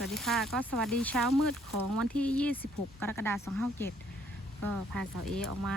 วัสดีค่ะ ก็สวัสดีเช้ามืดของวันที่ 26 กรกฎาคม2567ก็พาสาวเอออกมา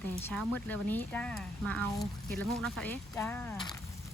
แต่เช้ามืดเลยวันนี้ จ้า มาเอาเห็ดละโงกนะสาวเอจ้า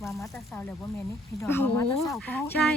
ว่ามาแตาเสาเหลือว่าเมนนี่พี่น้องโอ้โหว่ามาแตาเสาก็เอาใช่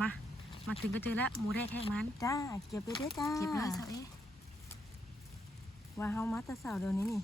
มา มาถึงก็เจอแล้วหมูแรกแค่มัน จ้า เก็บไปด้วยจ้า เก็บเลยสาวเอว่าเฮามาแตาเสาเดี๋ยวนี้นี่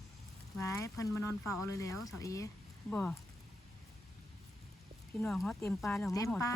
ไว้เพิ่นมานอนเฝ้าเอาเลยแล้วสาวเอบ่พี่น้องเขาเต็มปลาแล้วเต็มามหอดปลา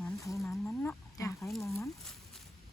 ปลา มันไผมันมันเนาะจ้ะ ไผมองมัน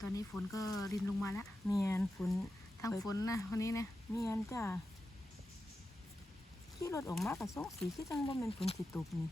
ตอนนี้ฝนก็รินลงมาแล้วเมียนฝนทั้งฝนนะวันนี้เนี่ยเมียนจ้าขี่รถออกมากับสองสีที่จังบ่แม่นฝนสิตกนี่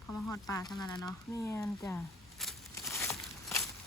เขามาหอดป่าทั้งนั้นแล้วเนาะเมียนจ้า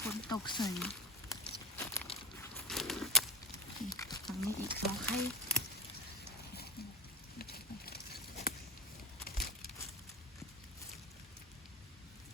ฝนตกเสยนี่ฝั่งนี้อีกสองไข่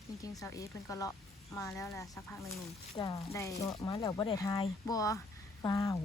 จริงๆสาวเอเพิ่นก็เลาะมาแล้วแหละสักพักหนึ่งจ้าได้เลาะมาแล้วบ่ได้ทายบัวฟ้าว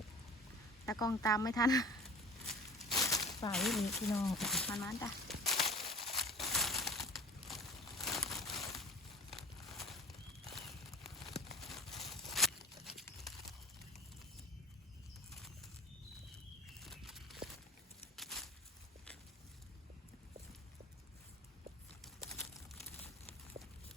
ตะกล้องตามไม่ทัน ฟ้าวอีหลีพี่น้อง มันมันจ้ะ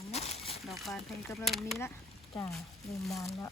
านนะดอกบานเพิ่นก็เริ่มมีละจ้าเริ่มมานแล้ว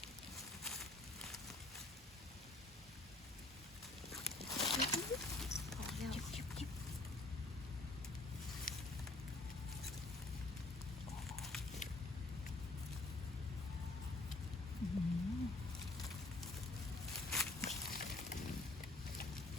พอแล้ว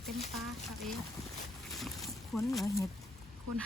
เต็มปลาสาวเอขนเหรอเห็ดคน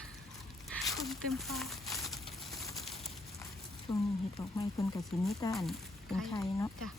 คนเต็มปลา ช่วงนี้เห็ดออกไม้เพิ่นกับสิมีแต้านเป็นไข่เนาะจ้ะ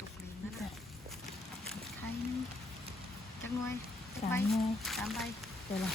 ตกเลยนั่นน่ะไข่หนึ่งจักหน่วยจักสาใบมโมงสามใบเดี๋ยวละ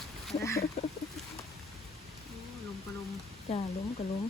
โอ้ลมก็ลมจ้าล้มก็ล้ม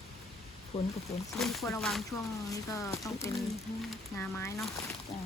ฝนก็ฝนซึ่งควรระวังช่วงนี้ก็ต้องเป็นงาไม้เนาะจ้า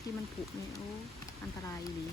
ที่มันผุเนี่ยโอ้อันตรายอยู่ดี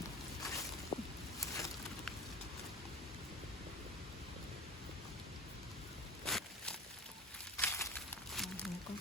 เห็ดก็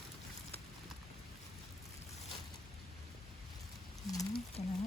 อืมกำลัง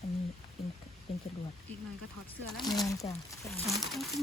อันนี้เป็นเป็นจรวด อีกหน่อยก็ถอดเสื้อแล้ว เงินจ้าจ้า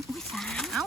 อุ้ยสาม เอ้า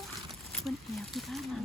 เพิ่นเอียบที่ข้างหลัง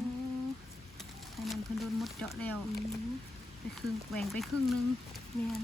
ให้มันเพิ่นโดนมดเจาะ แล้วอืมไปครึ่งแหว่งไปครึ่งหนึงเมียน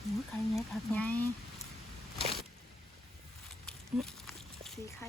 โอ้ยใครไงครับไงสีไข่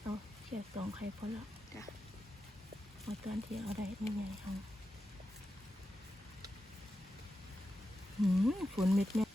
เอาเทียบสองใครพอละจ้ะเอาตอนที่เอาได้นี่ไงครับหืมฝนเม็ดเนี่ย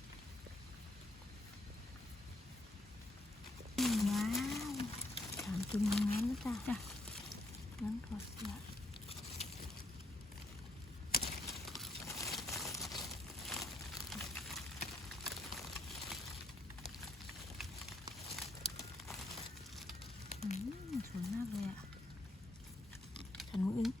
Nguyễn.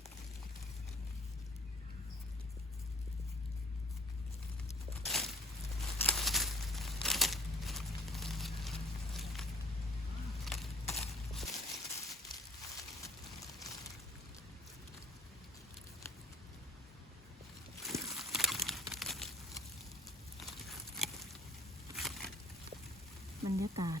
ตาด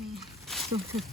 นี่จุ่มสุก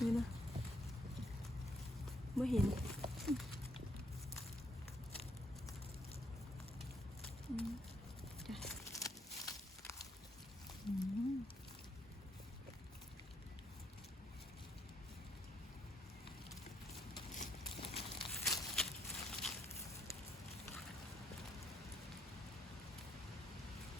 นี่นะไม่เห็น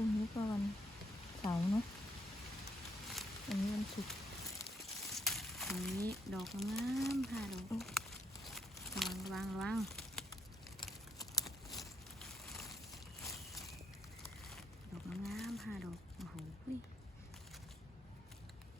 รุ่งนี้ก็วันเสาร์เนาะวันนี้วันศุกร์อันนี้ดอกงามค่ะดอกระวังระวังระวังดอกงามค่ะดอกโอ้โหอุ้ย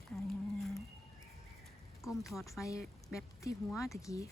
ทานยังไงก้มถอดไฟแบบที่หัวตะกี้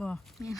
บอกเมียน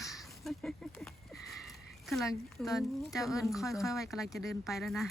กำลังตอนโอ้เจ้าเอิญกำลังค่อยๆไว้กำลังจะเดินไปแล้วนะ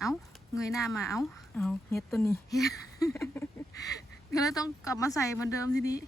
เอ้าเงยหน้ามาเอ้าเอาเฮ็ดตัวนี้ ก็เลยต้องกลับมาใส่เหมือนเดิมทีนี้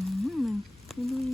อืมหนึ่งไม่รู้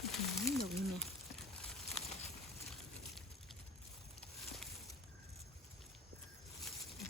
อื้อหือดอกนี้เนี่ย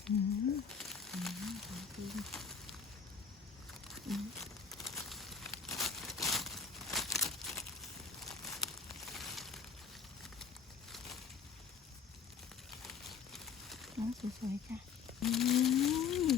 อืม ของจริง น้องสวยๆจ้ะอืม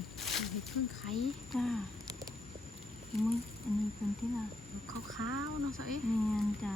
เห็ดพึ่งไข่จ้ามึงอันนี้เป็นที่ละดอกขาวๆเนาะสาวเอ๊ะเนียนจ้ะ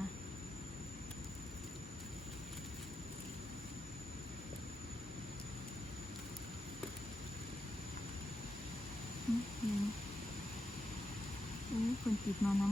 อืมเห็นโอ้ยคน ติดมานะ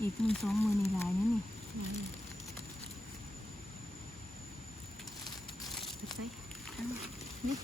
อีกมือสองมือนี่ลายนี่นี่นี่ไปนี่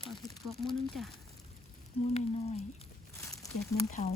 เอาเห็ดปวกห มูนึงจ้ะมูน้อยๆเจ็บเหมันเทา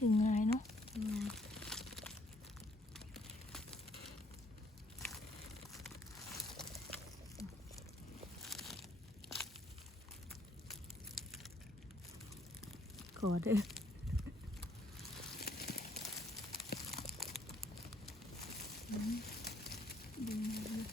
ดึงง่ายเนาะยังไงขอเด้ออืม ดึงง่าเลย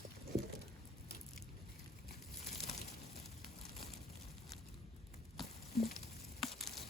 อืม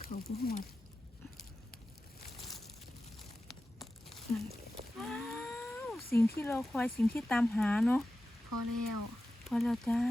เขาผู้หอดว้าว สิ่งที่เราคอยสิ่งที่ตามหาเนาะพอแล้วพอแล้วจ้า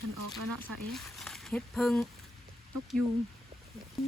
มันออกแล้วเนาะสาวเอ๊ะเฮ็ดเพิงนกยูงโอ้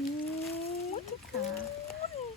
ยขา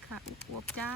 ขาอวบจ้า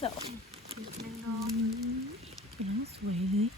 สวยแมง เป็นน้ำสวยเลย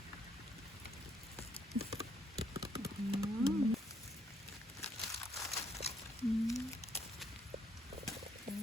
อืมอืมโอ้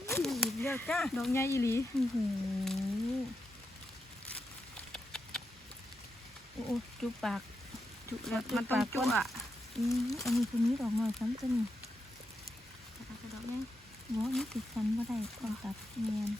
ยอีกแล้วจ้าดอกใหญ่อีหลีโอ้โหโอ้โหจุบปาก จุขอจุมันต้องปากก่จุอนอะอืมอันนี้คือมีดอกหน่อยซ้ำตัวนี้ตัดเอาดอกยังบอกนี่ติดกันบ่ได้ต้องตัดเนียน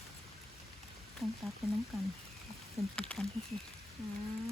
ต้องตัดเป็นน้ำกันเป็นติดกันที่สุดอืม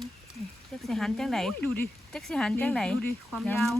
จักสิหันจังไหนโอ้ยดูดิจักสิหันจังไหนดูดิความเดี๋ยาว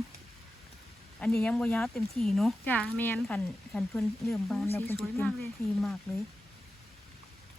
อันนี้ยังบ่ยาวเต็มที่เนาะจ้ะแมนขันขันเพิ่นเลื่อมบานแล้วโอ้เพิ่นสีสิสวยเต็มามกเลยที่มากเลย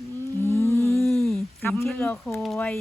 นี่นี่สิ่งกำที่ลังเราคอย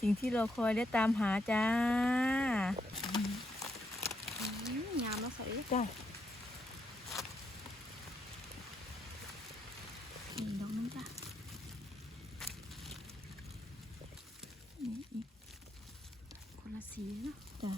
สิ่งที่เราคอยได้ตามหาจ้าอืมงามแล้วสวยจ้า นี่ดอกนึงจ้ะ นี่อีก คนละสีเนาะจ้า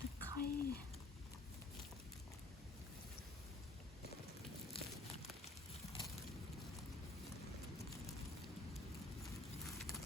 ตะไคร้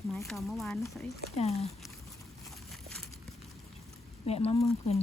ไม้เก่าเมื่อวานนะสวยจ้าแวะมาเมืองเพิ่น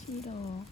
ชีดอก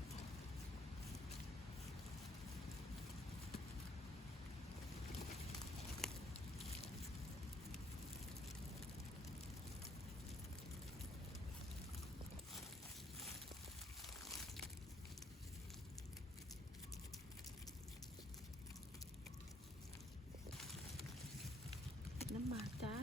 น้ำหมากจ้า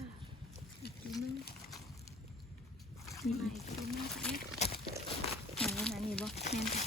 อีกทีนึงนี่ไม้อีกตัวนี้สวยไหนไหนนี่บ่แมนจ้ะ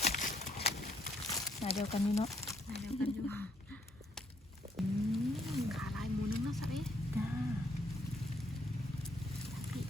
หนาเดียวกันนี่เนาะมาเดียวกันอยู่ อืม ขาลายหมูนึงนะสวย จ้า พี่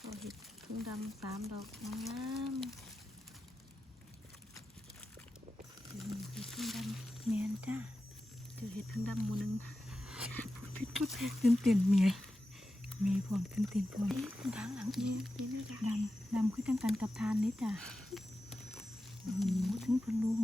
ก็เห็ดพึ่ งดำสามดอกงามๆอืมเห็ดพึ่งดแมนจ้าำเจอเห็ดพึ่งดำหมูนึงพูดผิดพูดผิดตื่นเต้นเมียเมียพร้อมตื่นเต้นพร้อมทางหลังนี่นี่นี่จ้ะดำดำคือจังกันกับทานนี่จ้ะโอ้โหถึงเพนลุ่ม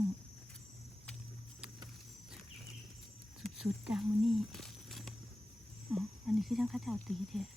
สุดๆจ้ะมือนี่อ๋ออันนี้คือจังข้าเจ้าตีเถอะ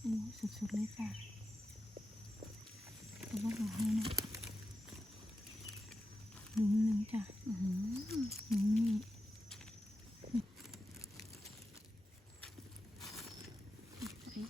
โอ้สุดๆเลยจ้ะแต่ว่าบอกให้นะหนุ่มหนึ่งจ้ะ อื้อหือ หนุ่มนี่ สวย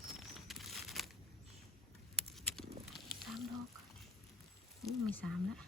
สามดอกอู้ มีสามละ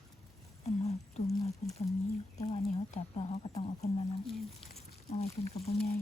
อันน้อยตุ่มน้อยเพิ่นกันนี้แต่ว่าอันนี้เขาจับแล้วเขาก็ต้องเอาเพิ่นมานำแม่นเอาไว้เพิ่นกับบ่ใหญ่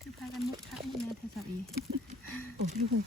คือพากันมุดคั กมุดแนวเทศอี โอ้ยลูก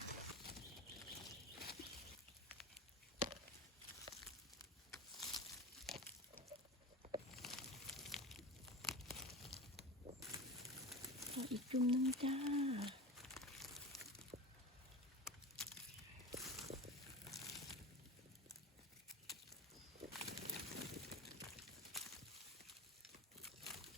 เอาอีกจุ่มหนึงจ้า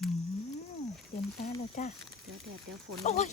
อืมเต็มตาแล้วจ้าเดี๋ยวแดดเดี๋ยวฝนโอ้ย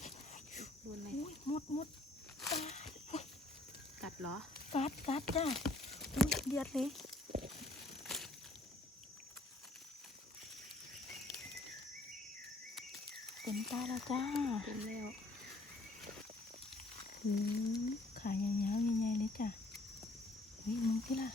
โดนอะไรโอ้ยมุดมุดตากัดเหรอ กัดกัดจ้าอุ้ยเดือดเลยเต็มตาแล้วจ้าเต็มแล้วอืมขายยาวๆใหญ่ๆเลยจ้ะเฮ้ยมึงที่ล่ะ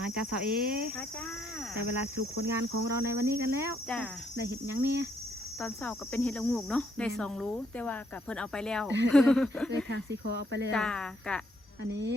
มาจ้าสาวเอมาจ้าแต่เวลาสรุปผลงานของเราในวันนี้กันแล้วจ้าได้เห็ดหยังเนี่ยตอนเสาร์ก็เป็นเห็ดละงูกเนาะได้แม่นสองรู้แต่ว่ากับเพิ่นเอาไปแล้วเลยทางซีโคเอาไปเลยจ้ากะ อันนี้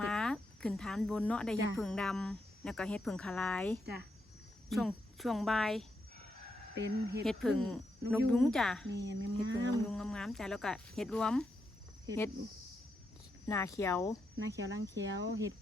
ม้าขึ้นฐานบนเนาะได้เห็ดจ้ะผึ่งดำแล้วก็เห็ดผึ่งขลายจ้ะช่วงช่วงบ่ายเป็นเห็ดผึ่งนกยุงจ้ะนี่งามเห็ดผึ่งงามนกยุงงามๆจ้ะแล้วก็เห็ดรวมเห็เห็ดดหนาเขียวหน้าเขียวลังเขียวเห็ด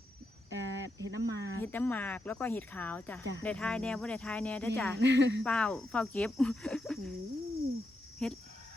เอ่อเห็ดน้ำมา เห็ดน้ำหมากแล้วก็เห็ดขาวจ้ะจ้ะ ได้ทายแน่บ่ได้ทายแน่เด้อจ้ะแม่นเฝ้าเฝ้าเก็บโอ้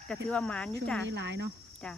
ก็ถือว่าหมานอยู่ช่วงจ้ะนี้หลายเนาะ จ้ะ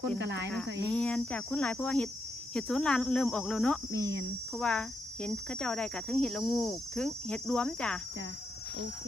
คนกระหลายเนาะเสาวเอแม่นจ้ะคนหลายเพราะว่าเห็ดเห็ดสวนลานเริ่มออกแล้วเนาะเมนเพราะว่าเห็นเข้าเจ้าได้กับทั้งเห็ดละงูกถึงเห็ดรวมจ้ะจ้ะโอเค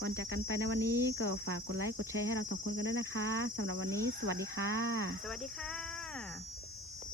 ก่อนจากกันไปในวันนี้ก็ฝากกดไลค์กดแชร์ให้เราสองคนกันด้วยนะคะสำหรับวันนี้สวัสดีค่ะ สวัสดีค่ะ